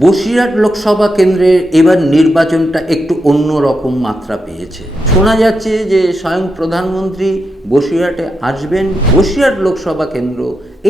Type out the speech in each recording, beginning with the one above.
বসিরহাট লোকসভা কেন্দ্রের এবার নির্বাচনটা একটু অন্য রকম মাত্রা পেয়েছে। শোনা যাচ্ছে যে স্বয়ং প্রধানমন্ত্রী বসিরহাটে আসবেন। বসিরহাট লোকসভা কেন্দ্র,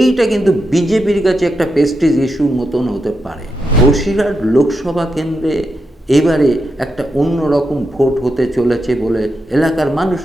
এইটা কিন্তু বিজেপির কাছে একটা পেস্টিজ ইস্যু মতন হতে পারে। বসিরহাট লোকসভা কেন্দ্রে এবারে একটা অন্য রকম ভোট হতে চলেছে বলে এলাকার মানুষ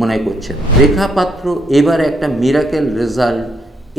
মনে করছেন। রেখা পাত্র এবার একটা মিরাকেল রেজাল্ট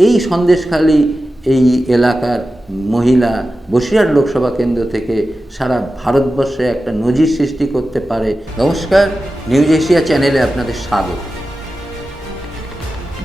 এই সন্দেশখালী এই এলাকার মহিলা বসিরহাট লোকসভা কেন্দ্র থেকে সারা ভারতবর্ষে একটা নজির সৃষ্টি করতে পারে। নমস্কার, নিউজ এশিয়া চ্যানেলে আপনাদের স্বাগত।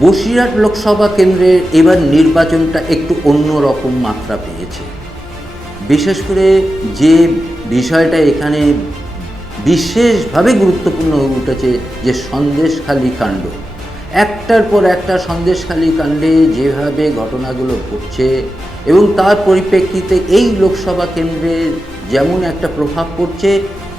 বসিরহাট লোকসভা কেন্দ্রের এবার নির্বাচনটা একটু অন্য রকম মাত্রা পেয়েছে। বিশেষ করে যে বিষয়টা এখানে বিশেষভাবে গুরুত্বপূর্ণ হয়ে উঠেছে, যে সন্দেশখালী কাণ্ড। একটার পর একটা সন্দেশখালী কাণ্ডে যেভাবে ঘটনাগুলো ঘটছে এবং তার পরিপ্রেক্ষিতে এই লোকসভা কেন্দ্রে যেমন একটা প্রভাব পড়ছে,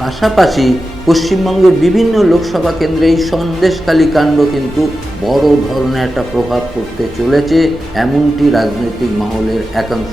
পাশাপাশি পশ্চিমবঙ্গের বিভিন্ন লোকসভা কেন্দ্রে এই সন্দেশখালী কাণ্ড কিন্তু বড় ধরনের একটা প্রভাব পড়তে চলেছে, এমনটি রাজনৈতিক মহলের একাংশ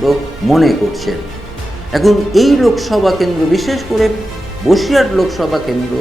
মনে করছেন এখন এই লোকসভা কেন্দ্র, বিশেষ করে বসিরহাট লোকসভা কেন্দ্র,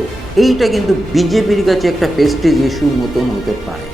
এইটা কিন্তু বিজেপির কাছে একটা পেস্টিজ ইস্যু মতন হতে পারে।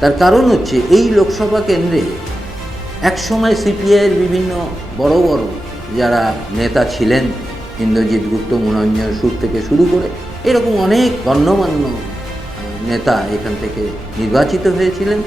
তার কারণ হচ্ছে এই লোকসভা কেন্দ্রে একসময় সিপিআইয়ের বিভিন্ন বড় বড় যারা নেতা ছিলেন, ইন্দ্রজিৎ গুপ্ত, মনোরঞ্জন সুর থেকে শুরু করে এরকম অনেক গণ্যমান্য নেতা এখান থেকে নির্বাচিত হয়েছিলেন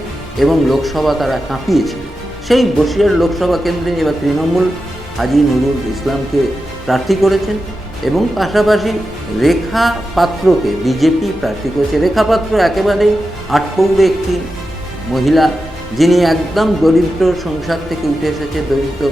এবং লোকসভা তারা কাঁপিয়েছিলেন সেই বসিরহাট লোকসভা কেন্দ্রে এবার তৃণমূল হাজি নুরুল ইসলামকে প্রার্থী করেছেন এবং পাশাপাশি রেখা পাত্রকে বিজেপি প্রার্থী করেছে। রেখা পাত্র একেবারে আটপৌরে একটি মহিলা যিনি একদম দরিদ্র সংসার থেকে উঠে এসেছে, দরিদ্র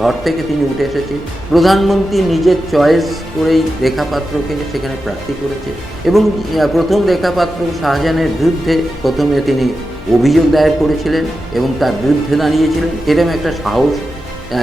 ঘর থেকে তিনি উঠে এসেছে। প্রধানমন্ত্রী নিজের চয়েস করেই রেখাপাত্রকে সেখানে প্রার্থী করেছে এবং প্রথম রেখাপাত্র শাহজাহানের বিরুদ্ধে প্রথমে তিনি অভিযোগ দায়ের করেছিলেন এবং তার বিরুদ্ধে দাঁড়িয়েছিলেন। এরম একটা সাহস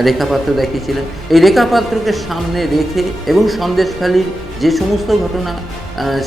রেখাপাত্র দেখিয়েছিলেন। এই রেখাপাত্রকে সামনে রেখে এবং সন্দেশখালীর যে সমস্ত ঘটনা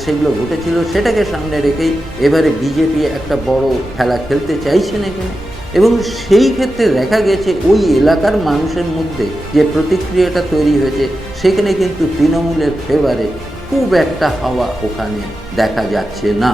সেগুলো ঘটেছিল, সেটাকে সামনে রেখেই এবারে বিজেপি একটা বড় খেলা খেলতে চাইছেন এখানে। এবং সেই ক্ষেত্রে দেখা গেছে, ওই এলাকার মানুষের মধ্যে যে প্রতিক্রিয়াটা তৈরি হয়েছে, সেখানে কিন্তু তৃণমূলের ফেভারে খুব একটা হাওয়া ওখানে দেখা যাচ্ছে না।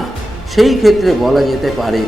সেই ক্ষেত্রে বলা যেতে পারে,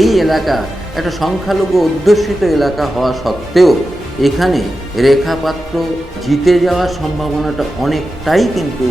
এই এলাকা একটা সংখ্যালঘু অধ্যুষিত এলাকা হওয়া সত্ত্বেও এখানে রেখাপাত্র জিতে যাওয়ার সম্ভাবনাটা অনেকটাই কিন্তু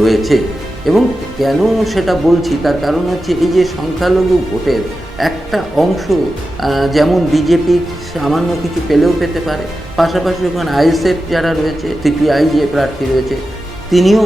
রয়েছে। এবং কেন সেটা বলছি, তার কারণ হচ্ছে এই যে সংখ্যালঘু ভোটের একটা অংশ যেমন বিজেপি সামান্য কিছু পেলেও পেতে পারে, পাশাপাশি ওখানে আইএসএফ যারা রয়েছে সিপিআই যে প্রার্থী রয়েছে, তিনিও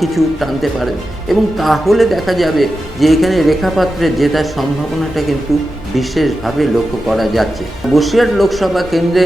কিছু টানতে পারেন। এবং তাহলে দেখা যাবে যে এখানে রেখাপাত্রের জেতার সম্ভাবনাটা কিন্তু বিশেষভাবে লক্ষ্য করা যাচ্ছে। বসিরহাট লোকসভা কেন্দ্রে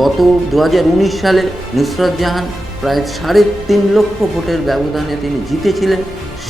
গত দু হাজার উনিশ সালে নুসরত জাহান প্রায় সাড়ে তিন লক্ষ ভোটের ব্যবধানে তিনি জিতেছিলেন।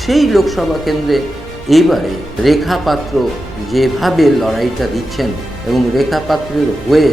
সেই লোকসভা কেন্দ্রে এইবারে রেখাপাত্র যেভাবে লড়াইটা দিচ্ছেন এবং রেখাপাত্রের হয়ে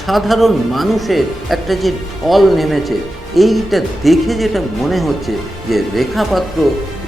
সাধারণ মানুষের একটা যে ঢল নেমেছে, এইটা দেখে যেটা মনে হচ্ছে যে রেখাপাত্র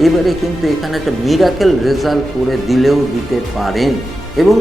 এবারে কিন্তু এখানে একটা মিরাকেল রেজাল্ট করে দিলেও দিতে পারেন। এবং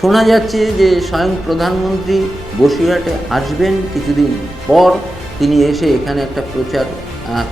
শোনা যাচ্ছে যে স্বয়ং প্রধানমন্ত্রী বসিরহাটে আসবেন কিছুদিন পর। তিনি এসে এখানে একটা প্রচার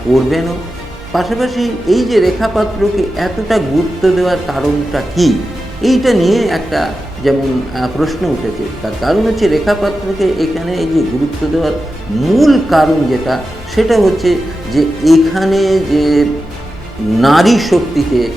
করবেনও। পাশাপাশি এই যে রেখাপাত্রকে এতটা গুরুত্ব দেওয়ার কারণটা কি? এইটা নিয়ে একটা যেমন প্রশ্ন উঠেছে। তার কারণ হচ্ছে রেখাপাত্রকে এখানে এই যে গুরুত্ব দেওয়ার মূল কারণ যেটা, সেটা হচ্ছে যে এখানে যে নারী শক্তিকে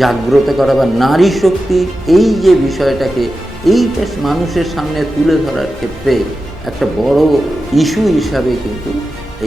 জাগ্রত করা বা নারী শক্তি, এই যে বিষয়টাকে এইটা মানুষের সামনে তুলে ধরার ক্ষেত্রে একটা বড় ইস্যু হিসাবে কিন্তু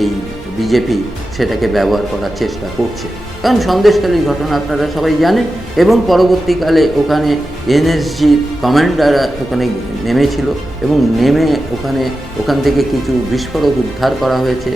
এই বিজেপি সেটাকে ব্যবহার করার চেষ্টা করছে। কারণ সন্দেশকালীর ঘটনা আপনারা সবাই জানেন এবং পরবর্তীকালে ওখানে এনএসজি কমান্ডার ওখানে নেমেছিল এবং নেমে ওখানে ওখান থেকে কিছু বিস্ফোরক উদ্ধার করা হয়েছে।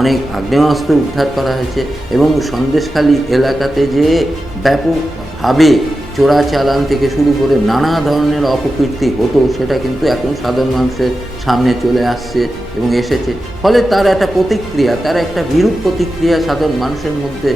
অনেক আগ্নেয়াস্ত্র উদ্ধার করা হয়েছে এবং সন্দেশখালী এলাকাতে যে ব্যাপকভাবে চোরাচালান থেকে শুরু করে নানা ধরনের অপকীর্তি হতো, সেটা কিন্তু এখন সাধারণ মানুষের সামনে চলে আসছে এবং এসেছে। ফলে তার একটা প্রতিক্রিয়া, তার একটা বিরূপ প্রতিক্রিয়া সাধারণ মানুষের মধ্যে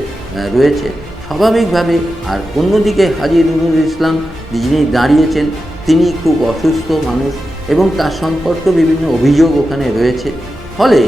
রয়েছে। স্বাভাবিকভাবে আর অন্যদিকে হাজি নুরুল ইসলাম যিনি দাঁড়িয়েছেন, তিনি খুব অসুস্থ মানুষ এবং তার সম্পর্কে বিভিন্ন অভিযোগ ওখানে রয়েছে। ফলে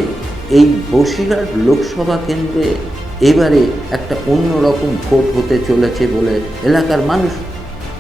এই বসিরহাট লোকসভা কেন্দ্রে এবারে একটা অন্যরকম ভোট হতে চলেছে বলে এলাকার মানুষ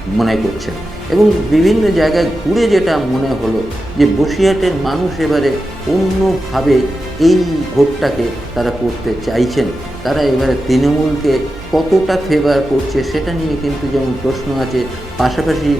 মনে করছেন। এবং বিভিন্ন জায়গায় ঘুরে যেটা মনে হলো যে বসিরহাটের মানুষ এবারে অন্যভাবে এই ভোটটাকে তারা করতে চাইছেন। তারা এবারে তৃণমূলকে কতটা ফেভার করছে সেটা নিয়ে কিন্তু যেমন প্রশ্ন আছে, পাশাপাশি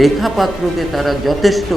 রেখা পাত্রকে তারা যথেষ্ট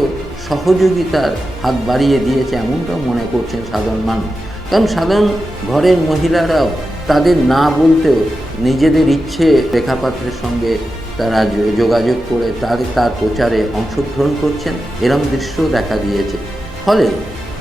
সহযোগিতার হাত বাড়িয়ে দিয়েছে, এমনটাও মনে করছেন সাধারণ মানুষ। কারণ সাধারণ ঘরের মহিলারাও তাদের না বলতেও নিজেদের ইচ্ছে রেখাপাত্রের সঙ্গে তারা যোগাযোগ করে তাদের তার প্রচারে অংশগ্রহণ করছেন। এরম দৃশ্য দেখা দিয়েছে। ফলে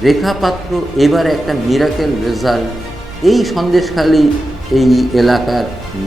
রেখাপাত্র এবার একটা মিরাকেল রেজাল্ট এই সন্দেশখালী এই এলাকার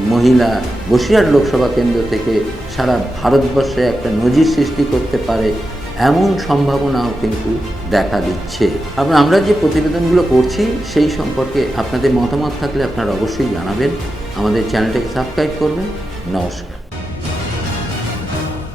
মহিলা বসিরহাট লোকসভা কেন্দ্র থেকে সারা ভারতবর্ষে একটা নজির সৃষ্টি করতে পারে এমন সম্ভাবনাও কিন্তু দেখা দিচ্ছে। আমরা যে প্রতিবেদনগুলো করছি সেই সম্পর্কে আপনাদের মতামত থাকলে আপনারা অবশ্যই জানাবেন। আমাদের চ্যানেলটাকে সাবস্ক্রাইব করবেন। নমস্কার।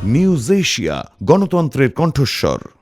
নিউজ এশিয়া, গণতন্ত্রের কণ্ঠস্বর।